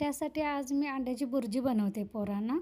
नाश्त्यासाठी आज मी अंड्याची बुर्जी बनवते पोरांना.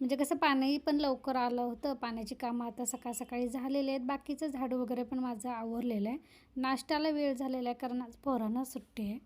म्हणजे कसं पाणी पण लवकर आलं होतं पाण्याची कामं आता सकाळ सकाळी झालेली आहेत. बाकीचं झाडू वगैरे पण माझं आवरलेलं आहे. नाश्त्याला वेळ झालेला आहे कारण आज पोरांना सुट्टी आहे.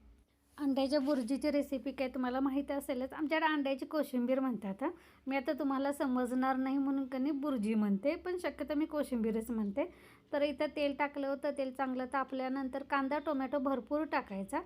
अंड्याच्या बुर्जीची रेसिपी काय तुम्हाला माहीत असेलच. आमच्याकडे अंड्याची कोशिंबीर म्हणतात मी आता तुम्हाला समजणार नाही म्हणून कनी बुर्जी म्हणते पण शक्यतो मी कोशिंबीरच म्हणते. तर इथं तेल टाकलं होतं तेल चांगलं तापल्यानंतर कांदा टोमॅटो भरपूर टाकायचा.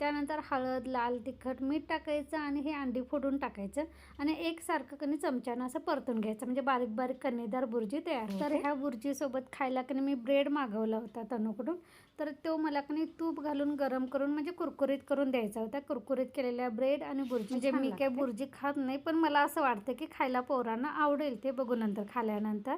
त्यानंतर हळद लाल तिखट मीठ टाकायचं आणि हे अंडी फोडून टाकायचं आणि एकसारखं कणी चमच्यानं असं परतून घ्यायचं. म्हणजे बारीक बारीक कणीदार बुर्जी तयार. तर ह्या बुर्जीसोबत खायला कणी मी ब्रेड मागवला होता तनुकडून तर तो मला कणी तूप घालून गरम करून म्हणजे कुरकुरीत करून द्यायचा होता. कुरकुरीत केलेल्या ब्रेड आणि बुर्जी म्हणजे मी काय बुर्जी खात नाही पण मला असं वाटतं की खायला पोरांना आवडेल ते बघू नंतर खाल्यानंतर.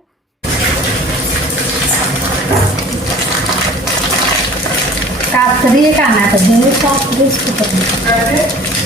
कात्री एक आणायला पाहिजे कात्रीच कुठं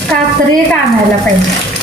कात्री एक आणायला पाहिजे?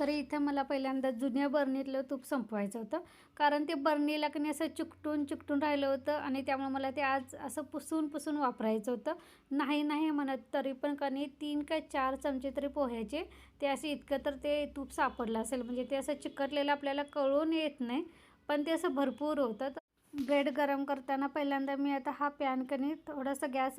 तर इथं मला पहिल्यांदा जुन्या बर्नीतलं तूप संपवायचं होतं. कारण ते बर्नीला कणी असं चिकटून चिकटून राहिलं होतं आणि त्यामुळे मला ते आज असं पुसून पुसून वापरायचं होतं. नाही नाही म्हणत तरी पण कणी तीन का चार चमचे तरी पोह्याचे. ते असे इतकं तर ते तूप सापडलं असेल. म्हणजे ते असं चिकटलेलं आपल्याला कळून येत नाही. पण ते असं भरपूर होतं. ब्रेड गरम करताना पहिल्यांदा मी आता हा पॅन कनी थोडासा गॅस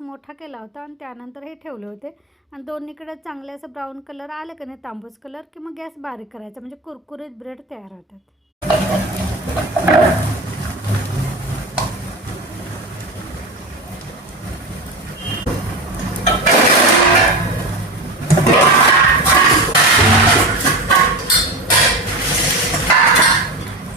मोठा केला होता आणि त्यानंतर हे ठेवले होते. आणि दोन्हीकडे चांगले असं ब्राऊन कलर आलं का नाही तांबूस कलर की मग गॅस बारीक करायचा. म्हणजे कुरकुरीत ब्रेड तयार होतात.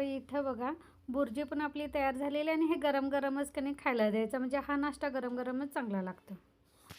तर इथं बघा बुर्जी पण आपली तयार झालेली आहे आणि हे गरम गरमच कणी खायला द्यायचं. म्हणजे हा नाश्ता गरम गरमच चांगला लागतो.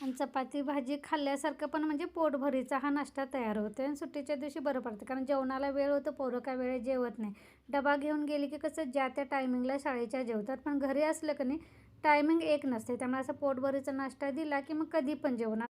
आणि चपाती भाजी खाल्ल्यासारखं पण म्हणजे पोटभरीचा हा नाश्ता तयार होतो आणि सुट्टीच्या दिवशी बरं पडतं. कारण जेवणाला वेळ होतं पोरं काय वेळेत जेवत नाही. डबा घेऊन गेली की कसं ज्या त्या टायमिंगला शाळेच्या जेवतात. पण घरी असलं की नाही टायमिंग एक नसते. त्यामुळे असं पोटभरीचा नाश्ता दिला की मग कधी पण जेवणार.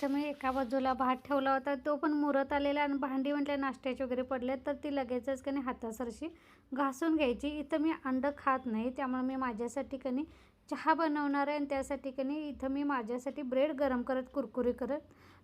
इथं मी एका बाजूला भात ठेवला होता तो पण मुरत आलेला आणि भांडी म्हटलं नाश्त्याचे वगैरे पडले तर ती लगेचच कणी हातासरशी घासून घ्यायची. इथं मी अंडं खात नाही त्यामुळे मी माझ्यासाठी कणी चहा बनवणार आहे आणि त्यासाठी कणी इथं मी माझ्यासाठी ब्रेड गरम करत कुरकुरी करत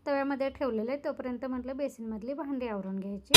तव्यामध्ये ठेवलेलं आहे. तोपर्यंत म्हटलं बेसिनमधली भांडी आवरून घ्यायची.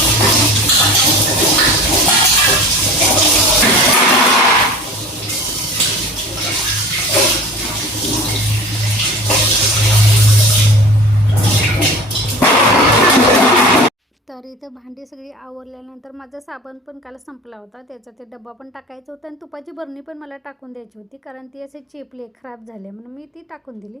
आवरल्यानंतर माझा साबण पण काल संपला होता. त्याचा ते डब्बा पण टाकायचा होता आणि तुपाची बरणी पण मला टाकून द्यायची होती कारण ती असे चेपले खराब झाले. म्हणून मी ती टाकून दिली.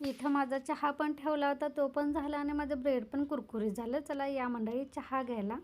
इथं माझा चहा पण ठेवला होता तो पण झाला आणि माझं ब्रेड पण कुरकुरीत झालं. चला या मंडळी चहा घ्यायला.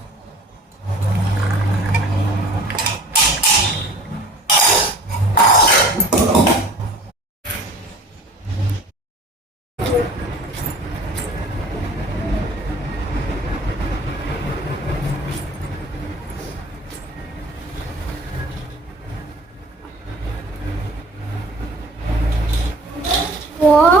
हो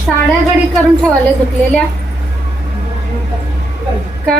साड्या गडी करून ठेवायला धुतलेल्या का?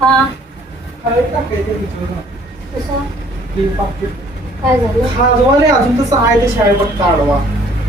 हा. काय झालं? अजून तसं आहे ते शाळे फक्त आडवा.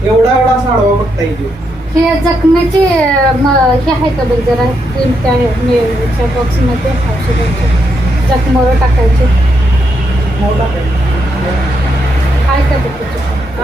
एवढा एवढा असा आडवा बघता येतो हे जखमेचे हे आहे का बघ जरा? क्रीम त्या बॉक्समध्ये औषधांचे. जखमावर टाकायचे.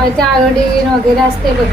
त्याच्यात? आयोडीन वगैरे असते बघ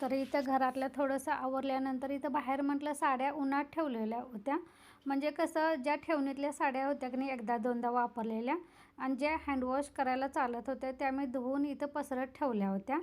तर इथं घरातलं थोडंसं आवरल्यानंतर इथं बाहेर म्हटलं साड्या उन्हात ठेवलेल्या होत्या. म्हणजे कसं ज्या ठेवणीतल्या साड्या होत्या की नाही एकदा दोनदा वापरलेल्या. आणि ज्या हँडवॉश करायला चालत होत्या त्या मी धुवून इथं पसरत ठेवल्या होत्या.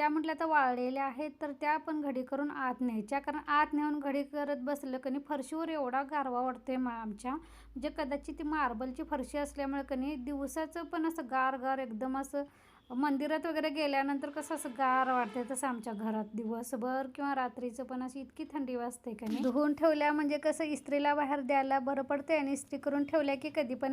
त्या म्हटल्या तर वाळलेल्या आहेत तर त्या पण घडी करून आत न्यायच्या. कारण आत नेऊन घडी करत बसलं कनी फरशीवर एवढा गारवा वाटतोय मा आमच्या. म्हणजे कदाचित ती मार्बलची फरशी असल्यामुळे कनी दिवसाचं पण असं गार गार एकदम असं मंदिरात वगैरे गेल्यानंतर कसं असं गार वाटते तसं आमच्या घरात दिवसभर किंवा रात्रीचं पण अशी इतकी थंडी वाजते का नाही? धुवून ठेवल्या म्हणजे कसं इस्त्रीला बाहेर द्यायला बरं पडते आणि इस्त्री करून ठेवल्या की कधी पण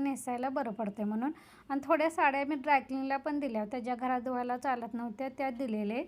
नेसायला बरं पडते म्हणून. आणि थोड्या साड्या मी ड्रायक्लिनला पण दिल्या होत्या ज्या घरात धुवायला चालत नव्हत्या त्या दिलेले.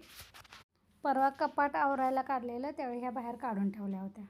परवा कपाट आवरायला काढलेलं त्यावेळी ह्या बाहेर काढून ठेवल्या होत्या.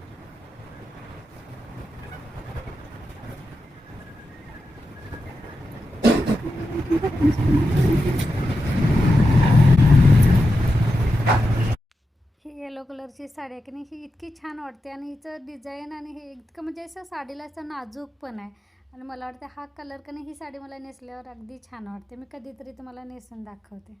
ही येलो कलरची साडी आहे की नाही ही इतकी छान वाटते आणि हिचं डिझाईन आणि हे इतकं म्हणजे असं साडीला असं नाजूक पण आहे. आणि मला वाटतं हा कलर का नाही ही साडी मला नेसल्यावर अगदी छान वाटते. मी कधीतरी तुम्हाला नेसून दाखवते.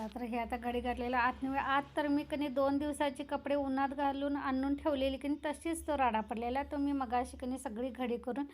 चला तर हे आता घडी घातलेलं आत नव्हे आत तर मी कनी दोन दिवसाचे कपडे उन्हात घालून आणून ठेवलेली कनी तशीच तो राडा पडलेला. तो मी मगाशी कनी सगळी घडी करून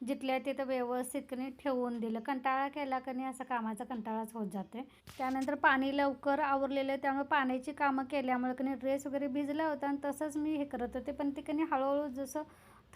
जिथल्या तिथं व्यवस्थित कनी ठेवून दिलं. कंटाळा केला कनी असा कामाचा कंटाळाच होत जाते त्यानंतर पाणी लवकर आवरलेलं आहे. त्यामुळे पाण्याची कामं केल्यामुळे कनी ड्रेस वगैरे भिजला होता आणि तसंच मी हे करत होते. पण ते कनी हळूहळू जसं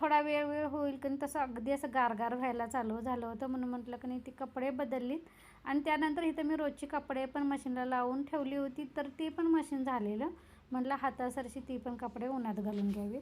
थोडा वेळ वेळ होईल कनी तसं अगदी असं गारगार व्हायला चालू झालं होतं म्हणून म्हटलं की नाही ती कपडे बदललीत. आणि त्यानंतर इथं मी रोजची कपडे पण मशीनला लावून ठेवली होती तर ती पण मशीन झालेलं. म्हटलं हातासरशी ती पण कपडे उन्हात घालून घ्यावी.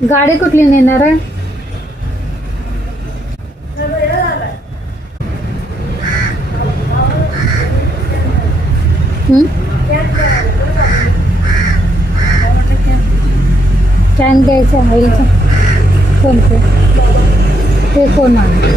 गाडी कुठली नेणार आहे? कॅन द्यायचं ऑइलचं कोणते? ते कोण आहे?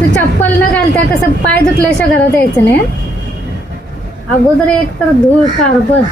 तू चप्पल न घालता कसं पाय धुतल्याशिवाय घरात यायचं नाही अगोदर एक तर धूळ कार्बन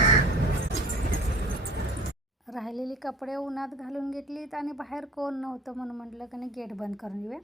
राहिलेली कपडे उन्हात घालून घेतलीत आणि बाहेर कोण नव्हतं म्हणून म्हटलं की नाही गेट बंद करून घेऊया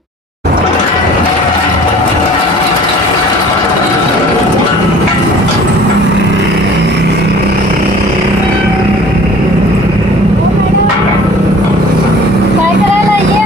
काय करायला ये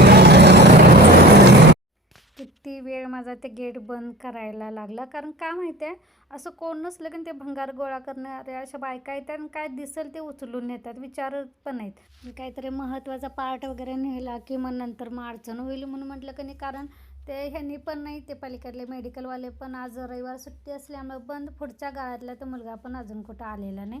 ते गेट बंद करायला लागला. कारण का माहिती आहे असं कोण नसलं की ते भंगार गोळा करणाऱ्या अशा बायका येतात आणि काय दिसेल ते उचलून नेतात विचारत पण आहेत काहीतरी महत्त्वाचा पार्ट वगैरे नेला की मग नंतर मग अडचण होईल म्हणून म्हटलं की नाही. कारण ते ह्यांनी पण नाही ते पलीकडले मेडिकलवाले पण आज रविवार सुट्टी असल्यामुळे बंद पुढच्या गाळ्यातला तो मुलगा पण अजून कुठं आलेला नाही.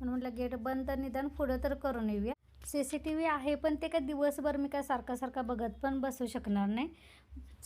म्हणून म्हटलं गेट बंद तर निदान पुढं तर करून येऊया. सी सी टी व्ही आहे पण ते काय दिवसभर मी काय सारखा सारखा बघत पण बसू शकणार नाही.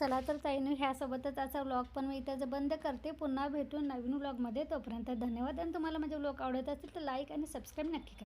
चला तर ताईने ह्यासोबतच आजचा व्लॉग पण मी इथं बंद करते. पुन्हा भेटून नवीन व्लॉगमध्ये तोपर्यंत धन्यवाद. आणि तुम्हाला माझे व्लॉग आवडत असतील तर लाईक आणि सबस्क्राईब नक्की करा.